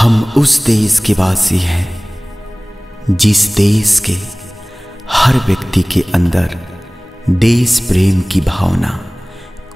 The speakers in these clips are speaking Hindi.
हम उस देश के वासी हैं, जिस देश के हर व्यक्ति के अंदर देश प्रेम की भावना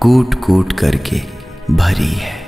कूट कूट करके भरी है।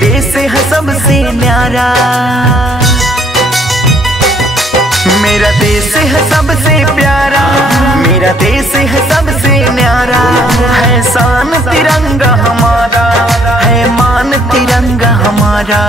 देश है सबसे न्यारा। मेरा देश है सबसे प्यारा। मेरा देश है सबसे न्यारा। है शान तिरंगा हमारा। है मान तिरंगा हमारा।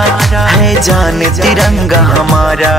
है जान तिरंगा हमारा।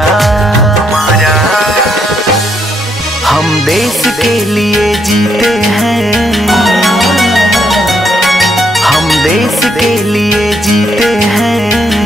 हम देश के लिए जीते हैं। देश के लिए जीते हैं।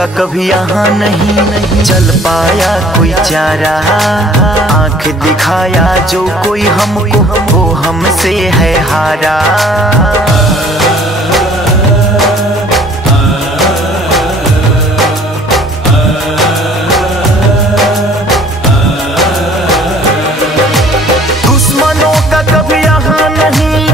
का कभी यहाँ नहीं चल पाया कोई चारा। आँख दिखाया जो कोई हमको, वो हमसे है हारा।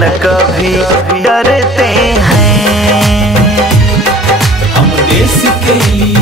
न कभी डरते हैं। हम देश के लिए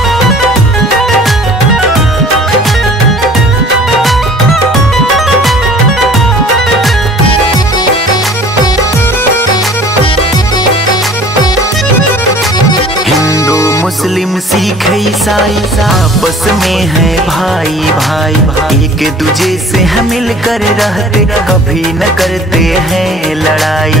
मुस्लिम सिख ईसाई। आपस में है भाई भाई भाई। एक दूजे से हम मिलकर रहते, कभी न करते हैं लड़ाई।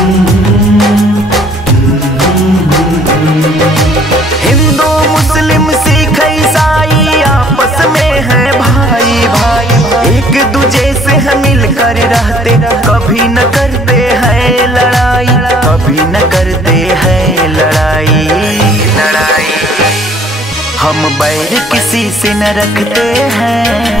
हम बैर किसी से न रखते हैं।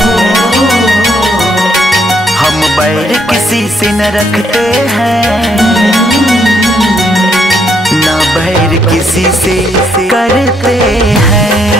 हम बैर किसी से न रखते हैं। ना बैर किसी से करते हैं।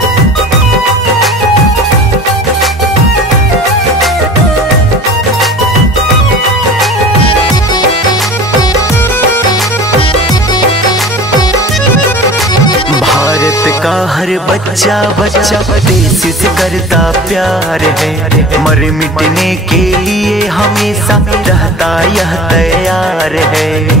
बच्चा बच्चा, देश से करता प्यार है। मर मिटने के लिए हमेशा रहता यह तैयार है।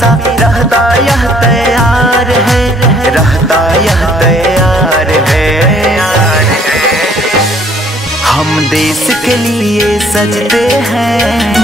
से यह तैयार है। रहता यह तैयार है। हम देश के लिए सजते हैं।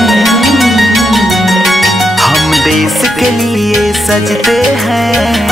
हम देश के लिए सजते हैं।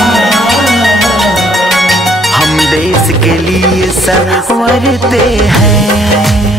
हम देश के लिए संवरते हैं।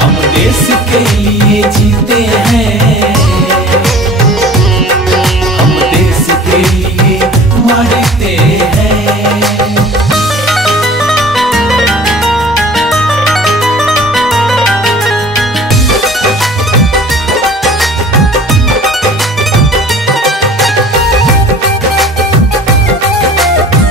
हम देश के लिए जीते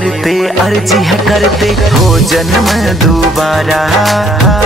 मरते अर्जी है करते, हो जन्म दोबारा।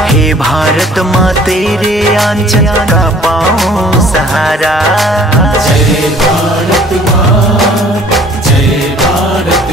हे भारत माँ, तेरे आंचल का पाओ सहारा। जय भारत माँ, जय भारत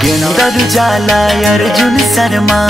नागेंद्र जाला अर्जुन शर्मा।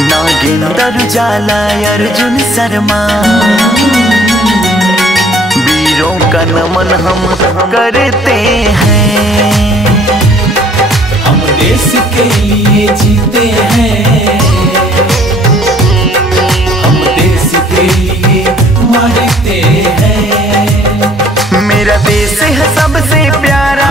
नागेंद्र जाला अर्जुन शर्मा। वीरों का नमन हम करते हैं। हम देश के लिए जीते हैं।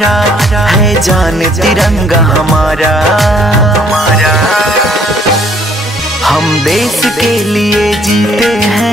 हमारा है जान तिरंगा हमारा। हमारा हम देश के लिए जीते हैं।